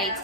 right,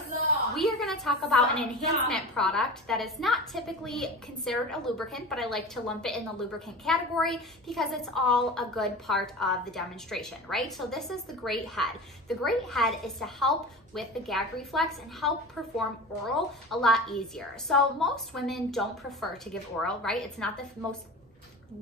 we are gonna talk about an enhancement product that is not typically considered a lubricant, but I like to lump it in the lubricant category because it's all a good part of the demonstration, right? So this is the Great Head. The Great Head is to help with the gag reflex and help perform oral a lot easier. So most women don't prefer to give oral, right? It's not the most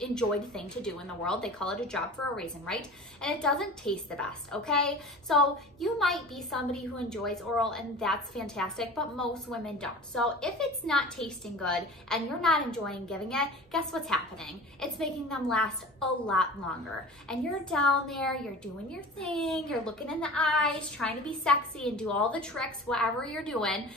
enjoyed thing to do in the world. They call it a job for a reason, right? And it doesn't taste the best, okay? So you might be somebody who enjoys oral and that's fantastic, but most women don't. So if it's not tasting good and you're not enjoying giving it, guess what's happening? It's making them last a lot longer. And you're down there, you're doing your thing, you're looking in the eyes, trying to be sexy and do all the tricks, whatever you're doing,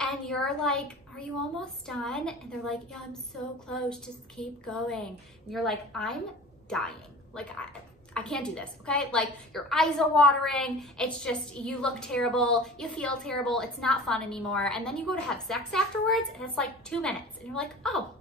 and you're like, are you almost done? And they're like, yeah, I'm so close, just keep going. And you're like, I'm dying. Like, I, I can't do this, okay? Like your eyes are watering, it's just, you look terrible, you feel terrible, it's not fun anymore. And then you go to have sex afterwards and it's like two minutes and you're like, oh,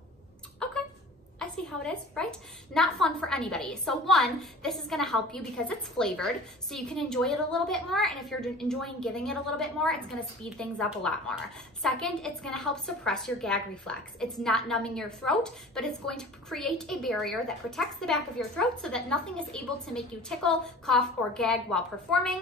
I see how it is, right? Not fun for anybody. So one, this is gonna help you because it's flavored, so you can enjoy it a little bit more, and if you're enjoying giving it a little bit more, it's gonna speed things up a lot more. Second, it's gonna help suppress your gag reflex. It's not numbing your throat, but it's going to create a barrier that protects the back of your throat so that nothing is able to make you tickle, cough, or gag while performing.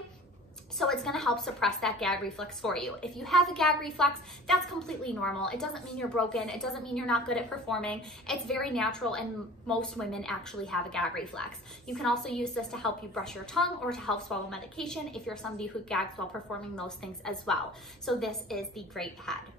So it's gonna help suppress that gag reflex for you. If you have a gag reflex, that's completely normal. It doesn't mean you're broken. It doesn't mean you're not good at performing. It's very natural and most women actually have a gag reflex. You can also use this to help you brush your tongue or to help swallow medication if you're somebody who gags while performing those things as well. So this is the Great Head.